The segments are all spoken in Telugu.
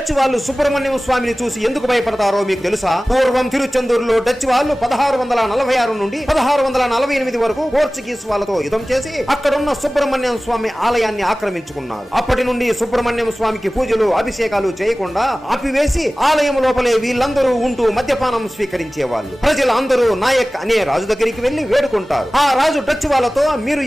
డచ్ వాళ్ళు సుబ్రహ్మణ్యం స్వామిని చూసి ఎందుకు భయపడతారో మీకు తెలుసా? పూర్వం తిరుచెందూరులో డచ్ వాళ్ళు పదహారు వందల నలభై ఆరు నుండి పదహారు వందల నలభై ఎనిమిది వరకు పోర్చుగీస్ వాళ్ళతో యుద్ధం చేసి అక్కడున్న సుబ్రహ్మణ్యం స్వామి ఆలయాన్ని ఆక్రమించుకున్నారు. అప్పటి నుండి సుబ్రహ్మణ్యం స్వామికి పూజలు అభిషేకాలు చేయకుండా ఆపివేసి ఆలయం లోపలే వీళ్ళందరూ ఉంటూ మద్యపానం స్వీకరించేవాళ్ళు. ప్రజలందరూ నాయక్ అనే రాజు దగ్గరికి వెళ్ళి వేడుకుంటారు. ఆ రాజు డచ్ వాళ్ళతో మీరు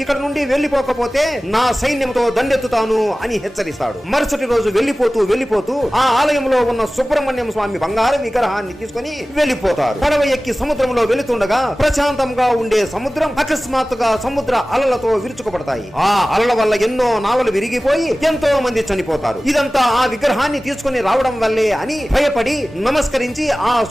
ఇక్కడ నుండి వెళ్ళిపోకపోతే నా సైన్యంతో దండెత్తుతాను అని హెచ్చరిస్తాడు. మరుసటి రోజు వెళ్ళిపోతూ వెళ్ళిపోతూ ఆ ఆలయంలో ఉన్న సుబ్రహ్మణ్యం స్వామి బంగారు విగ్రహాన్ని తీసుకుని వెళ్ళిపోతారు పడవ ఎక్కి సముద్రంలో వెళుతుండగా ప్రశాంతంగా ఉండే సముద్రం అకస్మాత్తుగా సముద్ర అలలతో విరుచుకుపడతాయి. ఆ అలల వల్ల ఎన్నో నావలు విరిగిపోయి ఎంతో మంది చనిపోతారు. ఇదంతా ఆ విగ్రహాన్ని తీసుకుని రావడం వల్లే అని భయపడి నమస్కరించి ఆ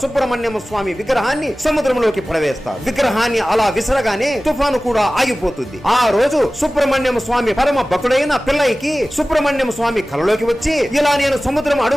సుబ్రహ్మణ్యం స్వామి విగ్రహాన్ని సముద్రంలోకి పడవేస్తారు విగ్రహాన్ని అలా విసరగానే తుఫాను కూడా ఆగిపోతుంది. ఆ రోజు సుబ్రహ్మణ్యం స్వామి పరమ భక్తుడైన పిల్లయ్యకి సుబ్రహ్మణ్యం స్వామి కలలోకి వచ్చి ఇలా నేను సముద్రం అడుగు